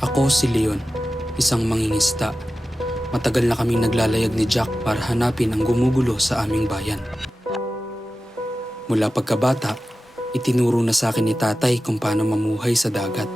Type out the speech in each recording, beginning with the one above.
Ako si Leon, isang mangingista. Matagal na kaming naglalayag ni Jack para hanapin ang gumugulo sa aming bayan. Mula pagkabata, itinuro na sa akin ni tatay kung paano mamuhay sa dagat.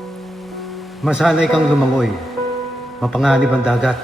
Masanay kang lumangoy. Mapanganib ang dagat.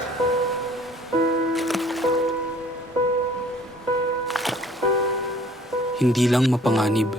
Hindi lang mapanganib,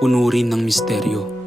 puno rin ng misteryo.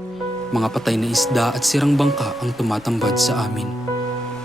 Mga patay na isda at sirang bangka ang tumatambad sa amin.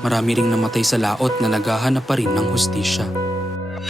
Marami ring namatay sa laot na naghahanap pa rin ng hustisya.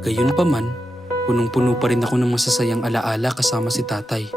Gayunpaman, punong-puno pa rin ako ng masasayang alaala kasama si tatay.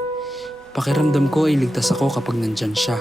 Pakiramdam ko ay ligtas ako kapag nandyan siya.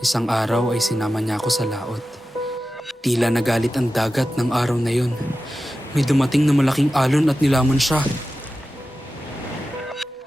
Isang araw ay sinama niya ako sa laot. Tila nagalit ang dagat ng araw na yon. May dumating na malaking alon at nilamon siya.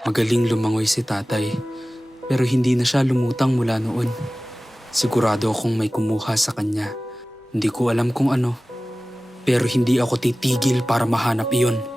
Magaling lumangoy si tatay, pero hindi na siya lumutang mula noon. Sigurado akong may kumuha sa kanya. Hindi ko alam kung ano, pero hindi ako titigil para mahanap iyon.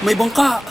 May bangka!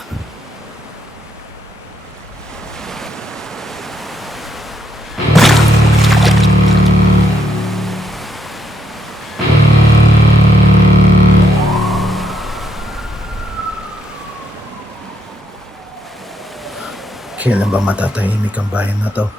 Kailan ba matatahimik ang bayan na to?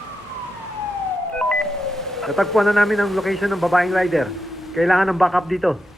Natagpuan na namin ang location ng babaeng rider. Kailangan ng backup dito.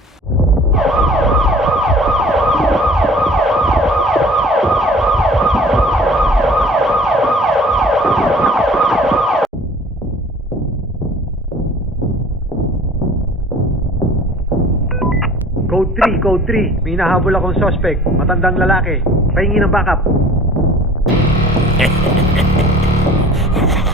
Code 3, Code 3. May hinahabol akong suspect. Matandang lalaki. Pahingi ng backup.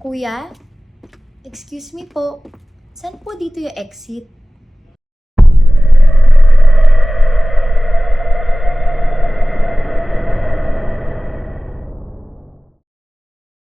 Kuya? Excuse me po. Saan po dito yung exit?